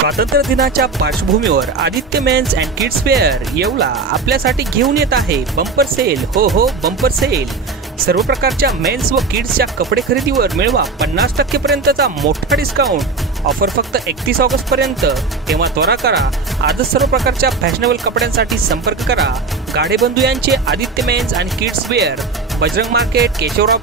स्वातंत्र्य दिनाच्या पार्श्वभूमीवर Aditya men's and kids wear Yeola आपल्यासाठी घेऊन येत आहे बंपर सेल. हो हो बंपर सेल. सर्व प्रकारच्या मेन्स व किड्सच्या कपडे खरेदीवर मिळवा पन्नास टक्केपर्यंतचा मोठा डिस्काउंट. ऑफर फक्त एकतीस ऑगस्टपर्यंत. तेव्हा त्वरा करा. आजच सर्व प्रकारच्या फॅशनेबल कपड्यांसाठी संपर्क करा. गाडेबंधू यांचे आदित्य मेन्स आणि kids wear. Bajrang market Keshavrao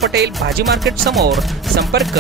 Patel भाजी मार्केट समोर. संपर्क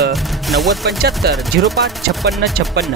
नव्वद पंच्याहत्तर झिरो पाच छप्पन्न. छप्पन्न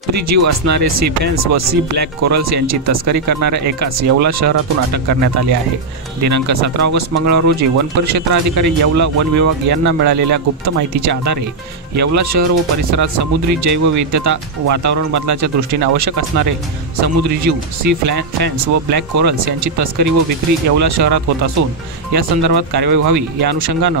जीव असणारे सी फॅन्स व सी ब्लॅक कोरल्स यांची तस्करी करणाऱ्या एकास येवला शहरातून अटक करण्यात आली आहे. दिनांक सतरा ऑगस्ट मंगळवार रोजी वन परिक्षेत्र अधिकारी येवला वन विभाग यांना मिळालेल्या गुप्त माहितीच्या आधारे येवला शहर व परिसरात समुद्री जैवविविधता वातावरण बदलाच्या दृष्टीने आवश्यक असणारे समुद्री जीव सी फ्लॅ फॅन्स व ब्लॅक कोरल्स यांची तस्करी व विक्री येवला शहरात होत असून या संदर्भात कार्यवाही व्हावी या अनुषंगानं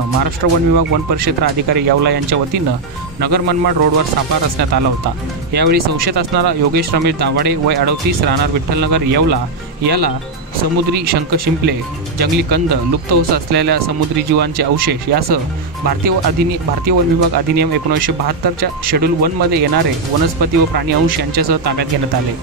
महाराष्ट्र वन विभाग वन परिक्षेत्र अधिकारी यावला यांच्या वतीनं नगर मनमाड रोडवर सापळा रचण्यात आला होता. यावेळी संशयित असणारा योगेश रमेश दावाडे वय अडवतीस राहणार विठ्ठलनगर येवला याला समुद्री शंख शिंपले जंगली कंद लुप्त होत असलेल्या समुद्री जीवांचे अवशेष यासह भारतीय अधिनि भारतीय वन विभाग अधिनियम एकोणीसशे बहात्तरच्या शेड्यूल वनमध्ये येणारे वनस्पती व प्राणी अंश यांच्यासह ताब्यात घेण्यात आले.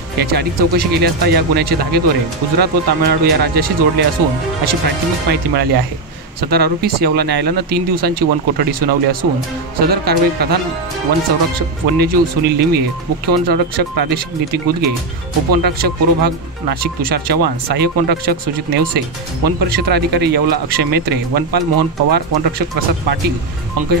याची अधिक चौकशी केली असता या गुन्ह्याचे धागेद्वारे गुजरात व तामिळनाडू या राज्याशी जोडले असून अशी प्राथमिक माहिती मिळाली आहे. सदर आरोपीस सियावला न्यायालयानं तीन दिवसांची वन कोठडी सुनावली असून सदर कारवाई प्रधान वन संरक्षक वन्यजीव सुनील लिमये मुख्य वन संरक्षक प्रादेशिक नितीन गुदगे उपवनरक्षक पूर्वभाग नाशिक तुषार चव्हाण सहाय्यक वनरक्षक सुजित नेवसे वन परिक्षेत्र अधिकारी येवला अक्षय मेत्रे वनपाल मोहन पवार वनरक्षक प्रसाद पाटील पंकज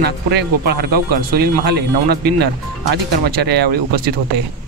नागपुरे गोपाळ हरगावकर सुनील महाले नवनाथ बिन्नर आदी कर्मचारी यावेळी उपस्थित होते.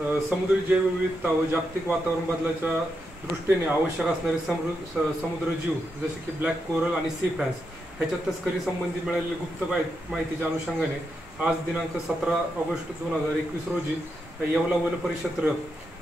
समुद्री जैवविविधता व जागतिक वातावरण बदलाच्या दृष्टीने आवश्यक असणारे समृ समुद्र जीव जसे की ब्लॅक कोरल आणि सी फॅन्स ह्याच्या तस्करी संबंधी मिळालेली गुप्त माहितीच्या अनुषंगाने आज दिनांक सतरा ऑगस्ट दोन हजार एकवीस रोजी येवला वन परिक्षेत्र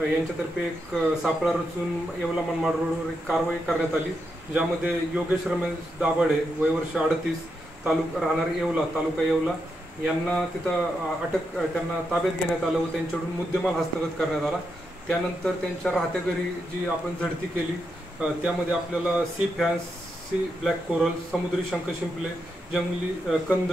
यांच्यातर्फे एक सापळा रचून येवला मनमाड रोडवर एक कारवाई करण्यात आली ज्यामध्ये योगेश रमेश दाभाडे वयवर्ष अडतीस तालुका राहणार येवला तालुका येवला यांना तिथं अटक त्यांना ताब्यात घेण्यात आलं व त्यांच्याकडून मुद्देमाल हस्तगत करण्यात आला. त्यानंतर त्यांच्या राहत्या घरी जी आपण झडती केली त्यामध्ये आपल्याला sea fans sea black coral समुद्री शंख शिंपले जंगली कंद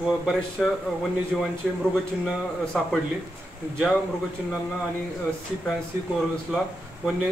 व बऱ्याचशा वन्यजीवांचे मृगचिन्ह सापडले. ज्या मृगचिन्हांना आणि सी फॅन्स सी कोरल्सला वन्य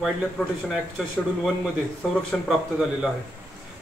वाईल्ड लाईफ प्रोटेक्शन ॲक्टच्या शेड्यूल वनमध्ये संरक्षण प्राप्त झालेलं आहे.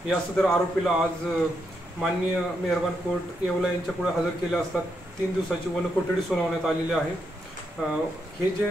या सदर आरोपीला आज माननीय मेहरबान कोर्ट येवला यांच्या पुढे हजर केले असतात. तीन दिवसाची वनकोठडी सुनावण्यात आलेली आहे. हे जे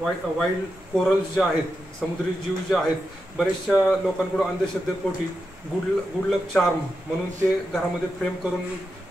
वाई वाईल्ड कोरल्स जे आहेत समुद्री जीव जे आहेत बरेचशा लोकांकडून अंधश्रद्धेपोटी गुड गुड लक चार्म म्हणून ते घरामध्ये फ्रेम करून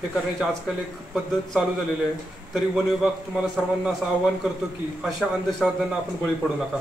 हे करण्याची आजकाल एक पद्धत चालू झालेली आहे. तरी वन विभाग तुम्हाला सर्वांना असं आवाहन करतो की अशा अंधश्रद्धांना आपण बळी पडू नका.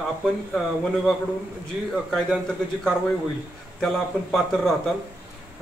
आपण वन विभागाकडून जी कायद्याअंतर्गत जी कारवाई होईल त्याला आपण पात्र राहताल.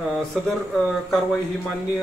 सदर कारवाई ही माननीय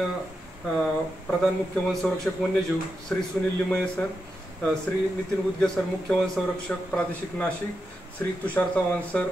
प्रधान मुख्य वन संरक्षक वन्यजीव श्री सुनील लिमये सर श्री नितीन गुदगे सर मुख्य वन संरक्षक प्रादेशिक नाशिक श्री तुषार चव्हाण सर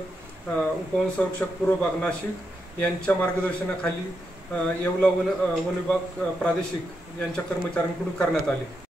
उपवन संरक्षक पूर्व भाग नाशिक यांच्या मार्गदर्शनाखाली येवला वन वन विभाग प्रादेशिक यांच्या कर्मचाऱ्यांकडून करण्यात आले.